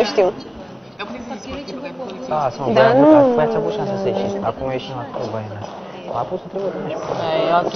Nu știu. Da, să mă, Da, voi nu. ați avut șansa să ieșiți. Acum ieșim la club, băiene. A pus întrebări de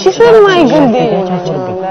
Ce să nu mai gândi? De ce ai vorbit?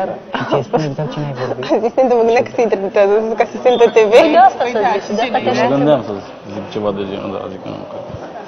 Ce spune exact cine ai vorbit? Asistentul mă gândea că se interpretează, zic asistentă TV. De asta să zici, de asta te Mă aștept. gândeam să zic ceva de genul, dar zic că nu. Că...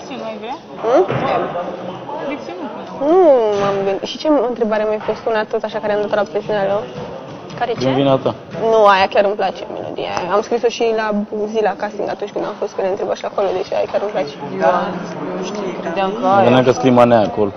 Ce nu ai vrea? Hmm? De ce nu? Nu m-am gândit. Și ce întrebare mai fost una tot așa care am dat la profesională? Care Din ce? vina ta. Nu, aia chiar îmi place melodia aia. Am scris-o și la zi la casting atunci când am fost, că ne întreba și acolo, deci aia chiar îmi place. Credeam că Mă gândeam că scrii manea acolo.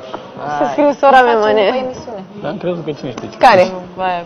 Să scriu sora mea, Pe mane. emisiune. Dar am crezut că cine știe ce. Care? Aia,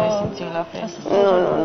noi simțim la fel. Nu, nu, nu.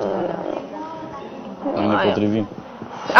Noi ne potrivim.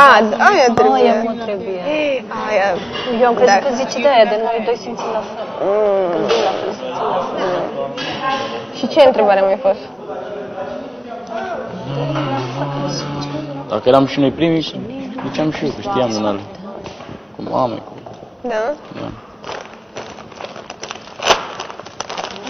A, aia trebuie. Aia mă trebuie. Aia. Eu am crezut Da. că zici de aia, de noi doi simțim la fel. Mm. Gândim la fel, simțim la fel. Și ce întrebare mai fost? Dacă eram și noi primii, ziceam și eu, că știam din ale. Cu mame, cu... Da? Da.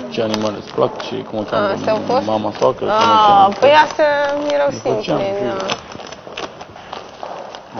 Ce animale îți plac, ce, cum o cheamă, Astea au fost? mama, soacră, cum o A, cheamă. păi astea erau Le făceam simple, și eu. da.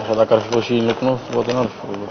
Așa, dacă ar fi fost și le cunosc, poate n-ar fi făcut.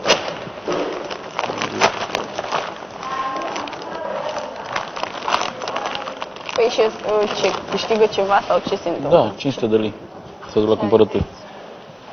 Păi și uh, ce, câștigă ceva sau ce se întâmplă? Da, 500 de lei. Să duc la cumpărături.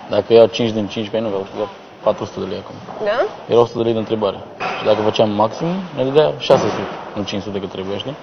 Dacă iau 5 din 5 pe nu vreau să dau 400 de lei acum. Da? Era 100 de lei de întrebare. Și dacă făceam maxim, ne dădea 600, nu 500 cât trebuie, știi?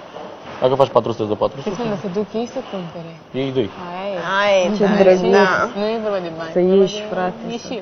Dacă faci 400 de 400, Înseamnă să duc ei să cumpere. ei doi. Aia e. Ai, Ce da, drăguț. Da. Nu e vorba de bani. Să e vorba ieși, de frate, să-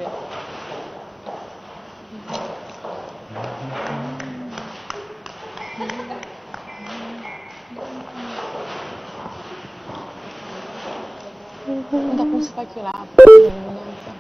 Ieșire. Dar cum să fac eu la dimineața?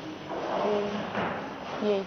Ei.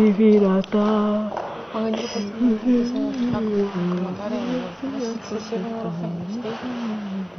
E vina ta. M-am gândit că să să mă fac următoare să se un refren, știi?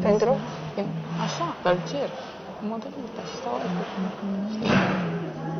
Pentru? E Așa, dar cer. Mă duc ăsta și stau acolo. Știi?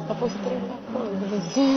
Dar poți să trec pe acolo, de zi.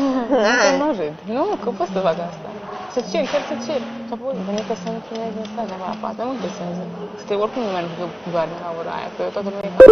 Nu râd. Nu, că pot să fac asta. Să cer, chiar să cer. Și apoi, veni că să nu filmezi în stat, la patru, nu desează. Că te oricum nu merg eu doarme la ora aia, că toată lumea e ca...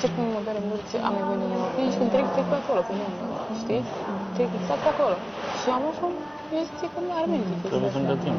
Cer cum mă doare mult, am nevoie de un morfin și când trec, trec pe acolo, pe lângă, știi? Trec exact pe acolo. Și am așa, eu zic că nu are minte. Trebuie să-mi dea timp.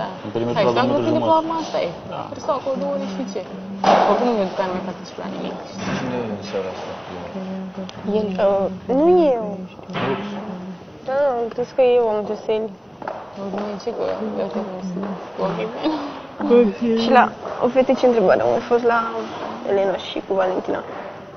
Da. În perimetrul Hai, la stau două acolo minute până jumătate. la urmă asta e. Da. Trebuie să stau acolo două ore și ce. Oricum nu mi-e după aia nu mai particip la nimic. Cine e în seara asta? El. Uh, nu eu. Da, am crezut că eu am dus el. Nu ce că eu te cum să ochii pe Și la o fete ce întrebare am fost la Elena și cu Valentina.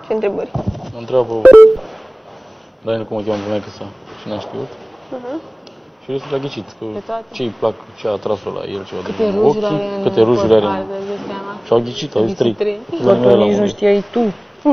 Ce întrebări? Mă întreabă, dar nu cum o cheamă femeia sa și n-a știut. Și eu sunt la ghicit, că Pe toate? ce-i plac, ce a tras-o la el, ceva de Câte genul. rujuri Ochii, are în câte rujuri are. păr, în- îți dai seama? Și au ghicit, au zis Ghicit trei. trei. Și Că la tu mine la nici nu unul. știai tu.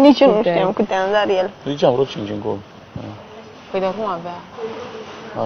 Nici eu nu Câte știam ai? câte am, dar el. Ziceam vreo 5 încolo. Păi dar cum avea?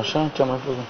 Așa, ce am mai făcut?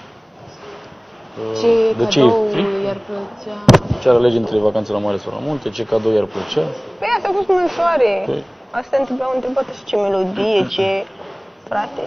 Ce de ce e cadou fric? i-ar plăcea? Ce ar alege între vacanțe la mare sau la multe? Ce cadou i-ar plăcea? Păi asta a fost mai ușoare. Păi. Asta întreba, au întrebat așa ce melodie, ce... Frate,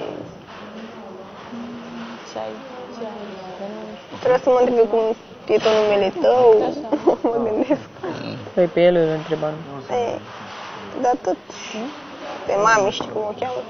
Ce ai? Ce ai? Că nu- trebuie să mă întrebe cum e tot numele tău. mă gândesc. Păi pe el îl întrebam. E, dar tot pe mami știi cum o cheamă.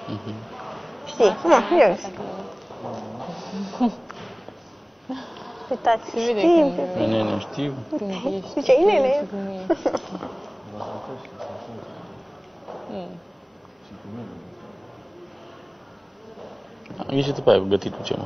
Știi? Nu, ia vezi. Uitați, Se vede știi, când- pe- Pe nene știu. Când ești Zice, e nene. și cum ești. Am ghicit pe aia cu gătitul ce mă.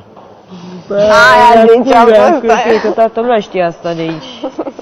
Bă, Aia, deci am culmea, fost că, aia. că toată lumea știe asta de aici.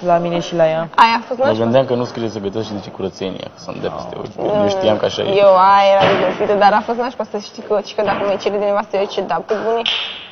La mine și la ea. Aia a fost Mă nașpa. gândeam că nu scrie să gătesc și zice curățenia, că să îndep peste ochi. Eu știam că așa e. Eu aia era de găsită, dar a fost nașpa să știi că, și că dacă mai cere de nevastă, eu ce da, pe bune.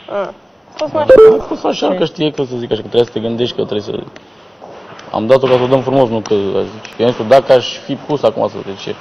Mm. A fost nașpa. A fost așa că știe că să zic așa, că trebuie să te gândești că trebuie să... Am dat-o ca să o dăm frumos, nu că a zic. Eu am zis dacă aș fi pus acum să te cer.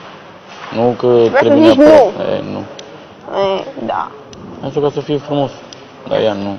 Nu că să trebuie zici neapărat. nu. E, nu. E, da. Am zis ca să fie frumos. Dar ea nu.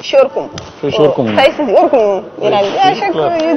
Și oricum. Și, și oricum nu. Stai să zic, oricum nu. Era Păi, de așa clar. că eu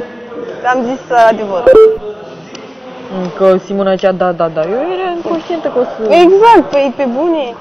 am zis adevărul. Că Simona zicea da, da, da. Eu eram conștientă că o să... Exact, pe, pe bune.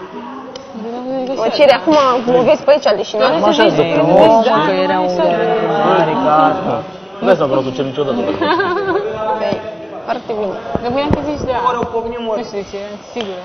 Mă cere acum, mă vezi pe aici leșinat. Acum așa de Nu, frumos. că era o întrebare, gata. Nu dai seama că nu o să cer niciodată. dacă o să- foarte bine. Dar voiam că zici da. Nu știu de ce, sigură.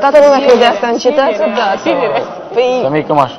Toată lumea crede asta, încetați să Sigură, dați. sigură. Păi, Să miei cămașă.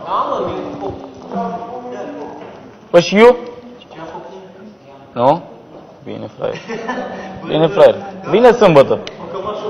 Păi și eu? Nu? Bine, fraier. Bine, fraier. Vine sâmbătă.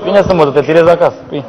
Vine sâmbătă, te tirezi acasă. Bine.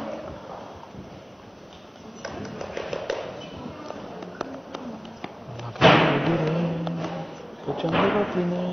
Făceam de la tine.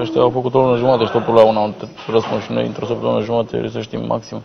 Ăștia au făcut o lună jumate și totul la una un răspuns și noi într-o săptămână jumate trebuie să știm maxim.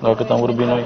La cât am vorbit noi.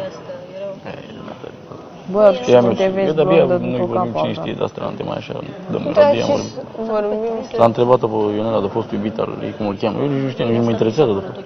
Bă, Știam eu te și vezi eu, dar bine, blondă noi după vorbim capul cine știe de asta, nu mai așa, de da, melodie am și vorbit. vorbim. L-a întrebat-o pe Ionela de fost iubit al ei, cum îl cheamă. Eu nici nu știam, nici nu mă interesează de fapt.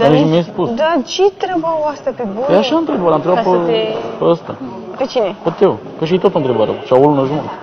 Dar nici nu mi-a spus. Da, ce trebuiau asta pe Păi bune? așa a întrebat, l-a întrebat Ca să pe, te- pe ăsta, Pe cine? pe Teo, că și tot o întrebare, și au o lună jumătate.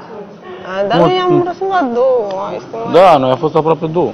A, dar Nu, noi am nu. răspuns la două. Este mai... Da, noi a fost aproape două.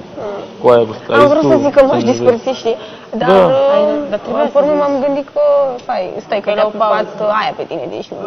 Cu aia cu stai Am vrut tu, să zic că v-aș să ne despărți, știi? Dar, Da. uh, dar trebuie pe urmă m-am gândit că, stai, stai că Că te-a la o pauză. pupat aia pe tine, deci nu.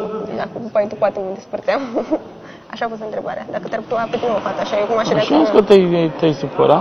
Dacă pupai tu, poate mă despărțeam. Așa a fost întrebarea. Dacă te-ar pupa pe tine o fată, așa eu cum aș Și am zis reacționa? că te-ai, te-ai supăra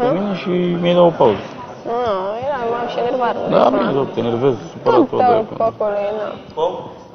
pe mine și mi-ai dat o pauză. Nu, era, m-am și enervat. nu Da, știu. bine, tot, te enervezi, supărat Tot tot dau dracu. pe acolo, e, na.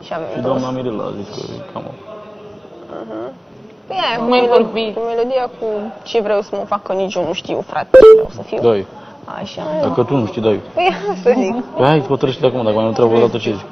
Și avem Și două. doamna Mirela a zis că e cam o... Păi aia, cu, Mai melo- vorbi. cu melodia cu ce vreau să mă fac, că nici eu nu știu, frate, ce vreau să fiu. Da, Așa. dacă tu nu știi, dai. Păi asta zic. Păi hai, hotărăște de acum, dacă mai nu trebuie o dată ce zic.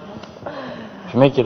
Șmecher.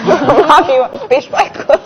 Mafi, pe șpaică.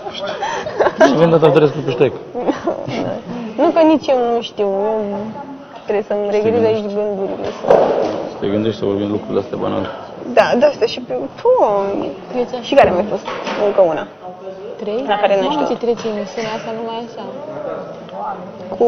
Și avem data trebuie să pe ștec. Nu că nici eu nu știu, eu trebuie să-mi reglez aici gândurile. Să... Să te gândești să vorbim lucrurile astea banale. Da, de asta și pe tu. Și care mi-a fost? Încă una. Trei? La care nu Mamă, știu. ce trece emisiunea asta numai așa. Cu...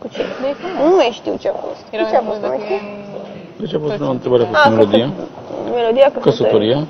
Cu ce? De cum? Nu mai știu ce a fost. Era Cu ce a mai fost? mult Mai dacă știi? e... Deci a fost prima întrebare, a A, fost melodia. căsătorie. Melodia căsătorie. Căsătoria.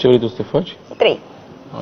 Ce vrei tu să te faci? Trei.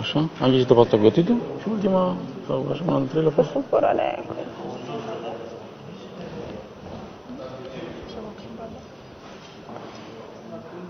Așa. Am găsit pasta gătită și ultima, sau așa, una dintre ele a Cu fost supărarea aia.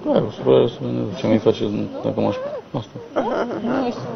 Da, o supărare să vedem ce mai face dacă mă aș... Asta. Nu știu.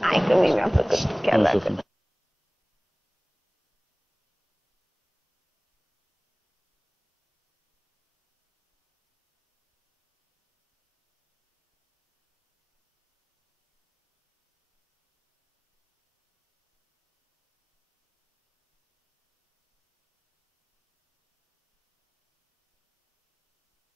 Hai că mie mi-a plăcut chiar